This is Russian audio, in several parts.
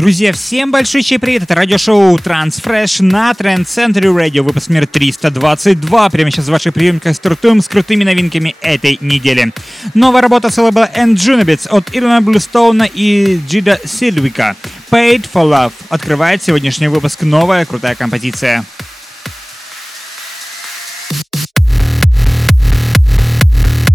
Друзья, всем большой привет! Это радиошоу Transfresh на Trend Center Radio, выпуск номер 322. Прямо сейчас в вашей приемках стартуем с крутыми новинками этой недели. Новая работа с лейбла And Junibits от Ирона Блюстоуна и Джида Сильвика. Paid for Love. Открывает сегодняшний выпуск новая крутая композиция.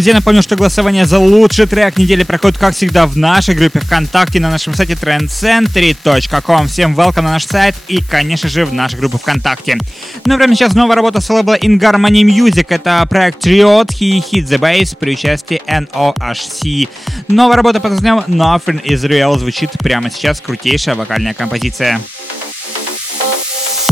Друзья, напомню, что голосование за лучший трек недели проходит, как всегда, в нашей группе ВКонтакте на нашем сайте trendcentry.com. Всем welcome на наш сайт и, конечно же, в нашу группу ВКонтакте. Ну, прямо сейчас новая работа с лейбла In Harmony Music. Это проект Triot He Hit the Bass при участии NOHC. Новая работа под названием Nothing is Real звучит прямо сейчас. Крутейшая вокальная композиция.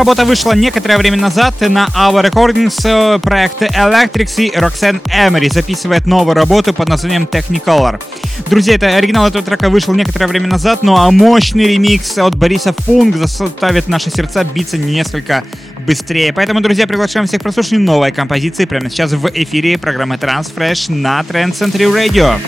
Работа вышла некоторое время назад на Our Recordings. Проект Electrics и Roxanne Emery записывает новую работу под названием Technicolor. Друзья, это оригинал этого трека вышел некоторое время назад, ну а мощный ремикс от Бориса Фунг заставит наши сердца биться несколько быстрее. Поэтому, друзья, приглашаем всех прослушать новой композиции прямо сейчас в эфире программы Transfresh на Trend Century Radio.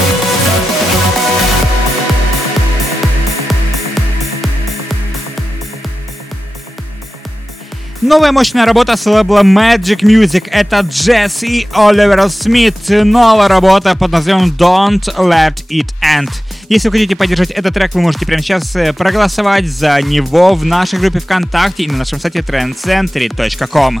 Новая мощная работа с лейбла Magic Music. Это Джесс и Оливер Смит. Новая работа под названием Don't Let It End. Если вы хотите поддержать этот трек, вы можете прямо сейчас э, проголосовать за него в нашей группе ВКонтакте и на нашем сайте trendcentry.com.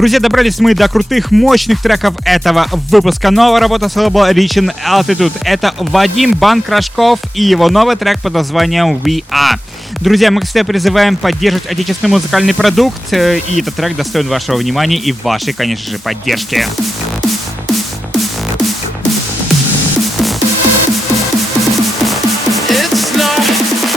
Друзья, добрались мы до крутых, мощных треков этого выпуска. Новая работа с лейбла Reaching Altitude. Это Вадим Банкрашков и его новый трек под названием We Are. Друзья, мы, кстати, призываем поддерживать отечественный музыкальный продукт, э, и этот трек достоин вашего внимания и вашей, конечно же, поддержки.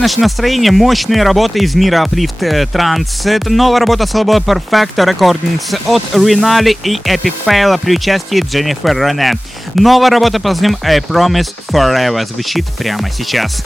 Наше настроение мощные работы из мира Uplift Trance. Это новая работа с лейбла Perfect Recordings от Rinaldi и Epic Fail при участии Дженнифер Рене. Новая работа под названием I Promise Forever звучит прямо сейчас.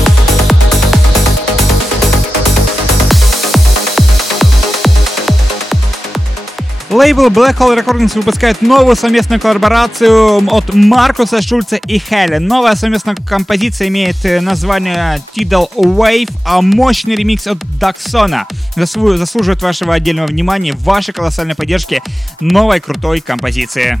Лейбл Black Hole Recordings выпускает новую совместную коллаборацию от Маркуса Шульца и Хелли. Новая совместная композиция имеет э, название Tidal Wave, а мощный ремикс от Даксона заслуживает вашего отдельного внимания, вашей колоссальной поддержки новой крутой композиции.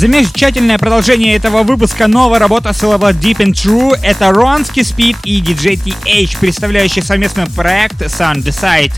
Замечательное продолжение этого выпуска. Новая работа с лейбла Deep and True. Это Ронский Speed и DJ TH, представляющий совместный проект Sun Decide.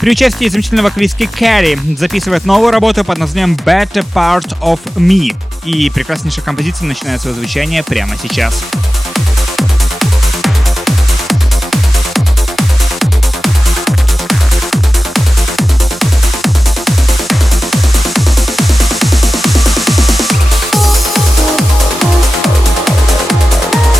При участии замечательного вокалистки Кэрри записывает новую работу под названием Better Part of Me. И прекраснейшая композиция начинает свое звучание прямо сейчас.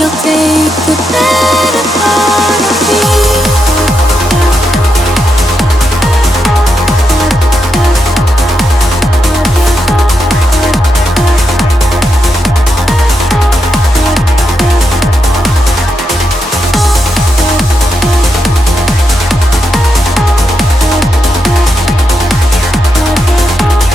you'll take the better part.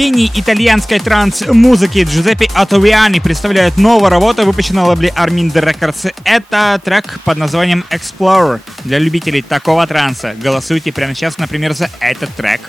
Гений итальянской транс-музыки Джузеппе Атовиани представляет новую работу, выпущенную лейбле Armind Records. Это трек под названием Explorer. Для любителей такого транса голосуйте прямо сейчас, например, за этот трек.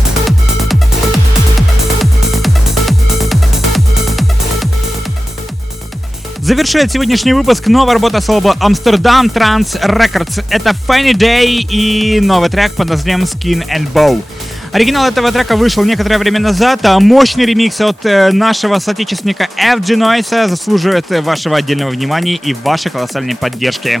Завершает сегодняшний выпуск новая работа с лейбла Amsterdam Trans Records. Это Funny Day и новый трек под названием Skin and Bow. Оригинал этого трека вышел некоторое время назад, а мощный ремикс от э, нашего соотечественника FG Noise заслуживает вашего отдельного внимания и вашей колоссальной поддержки.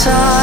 sorry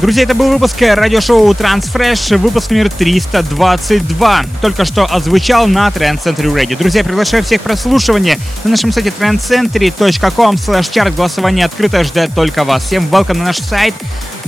Друзья, это был выпуск радиошоу Transfresh, выпуск номер 322. Только что озвучал на Trend Century Radio. Друзья, приглашаю всех прослушивания на нашем сайте trendcentury.com slash chart. Голосование открыто, ждет только вас. Всем welcome на наш сайт.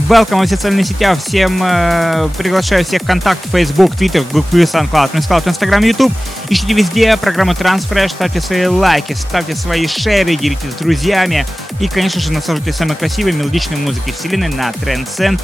Welcome во все социальные сети. Всем э, приглашаю всех в контакт, Facebook, Twitter, Google+, SoundCloud, MissCloud, Instagram, YouTube. Ищите везде программу Transfresh, ставьте свои лайки, ставьте свои шеры, делитесь с друзьями. И, конечно же, наслаждайтесь самой красивой мелодичной музыкой вселенной на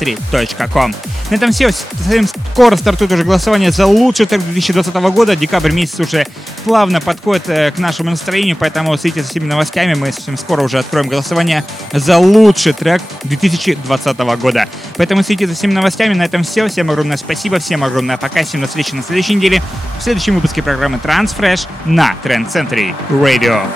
trendcentry.com. На этом все. Совсем скоро стартует уже голосование за лучший трек 2020 года. Декабрь месяц уже плавно подходит э, к нашему настроению, поэтому следите за всеми новостями. Мы совсем скоро уже откроем голосование за лучший трек 2020 года. Поэтому следите за всеми новостями. На этом все. Всем огромное спасибо, всем огромное пока. Всем до встречи на следующей неделе в следующем выпуске программы Transfresh на Trend Century Radio.